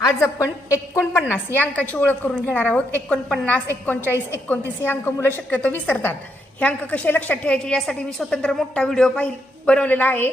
आज आपण एकोणपन्नास या अंकाची ओळख करून घेणार आहोत. एकोणपन्नास एकोणचाळीस एकोणतीस हे अंक मुलं शक्यतो विसरतात. हे अंक कसे लक्षात ठेवायचे यासाठी मी स्वतंत्र मोठा व्हिडिओ पाहिल बनवलेला आहे.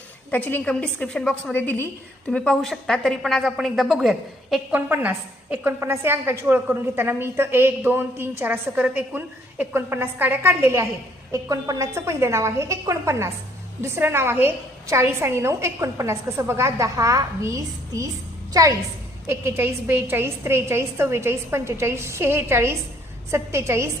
त्याची लिंक मी डिस्क्रिप्शन बॉक्समध्ये दिली. तुम्ही पाहू शकता तरी पण आज आपण एकदा बघूयात. एकोणपन्नास. एकोणपन्नास या अंकाची ओळख करून घेताना मी इथं एक दोन तीन चार असं करत एकूण एकोणपन्नास काड्या काढलेल्या आहेत. एकोणपन्नासचं पहिलं नाव आहे एकोणपन्नास. दुसरं नाव आहे चाळीस आणि नऊ. एकोणपन्नास कसं बघा? दहा वीस तीस चाळीस. एक्केचाळीस बेचाळीस त्रेचाळीस चव्वेचाळीस पंचेचाळीस शेहेचाळीस सत्तेचाळीस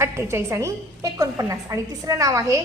अठ्ठेचाळीस आणि एकोणपन्नास. आणि तिसरं नाव आहे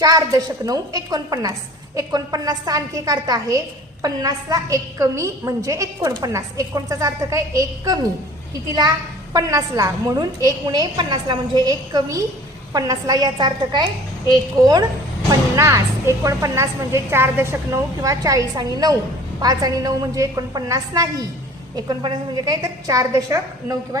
चार दशक नऊ एकोणपन्नास. एकोणपन्नासचा आणखी एक अर्थ आहे पन्नासला एक कमी म्हणजे एकोणपन्नास. एकोणचा अर्थ काय? एक कमी. कितीला? पन्नासला. म्हणून एक उणे पन्नासला म्हणजे एक कमी. पन्नासला याचा अर्थ काय? एकोण पन्नास एकोणपन्नास म्हणजे चार दशक नऊ किंवा चाळीस आणि नऊ. पाच आणि नऊ म्हणजे एकोणपन्नास नाही. एकोणपन्नास म्हणजे काय तर चार दशक नऊ किंवा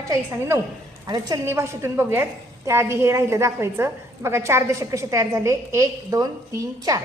चाळीस आणि नऊ. आता चलनी भाषेतून बघूयात. त्याआधी हे राहिलं दाखवायचं. बघा चार दशक कसे तयार झाले? एक दोन तीन चार.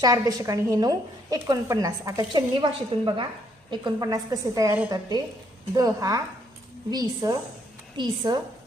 चार दशक आणि हे नऊ. एकोणपन्नास. आता चलनी भाषेतून बघा. एकोणपन्नास कसे तयार होतात ते? दहा वीस तीस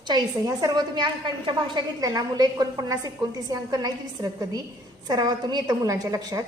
चाळीस. ह्या सर्व तुम्ही अंकांच्या भाषा घेतल्या ना मुलं एकोणपन्नास एकोणतीस हे अंक नाही विसरत कधी. सरावातून येतं मुलांच्या लक्षात.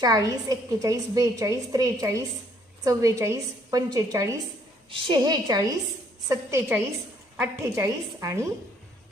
चाळीस एक्केचाळीस बेचाळीस त्रेचाळीस चव्वेचाळीस पंचेचाळीस शेहेचाळीस सत्तेचाळीस अठ्ठेचाळीस आणि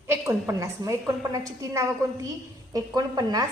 एकोणपन्नास. मग एकोणपन्नासची तीन नावं कोणती? एकोणपन्नास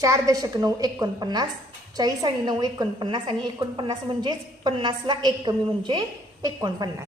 चार दशक नऊ एकोणपन्नास चाळीस आणि नऊ एकोणपन्नास आणि एकोणपन्नास म्हणजेच पन्नासला एक कमी म्हणजे एकोणपन्नास.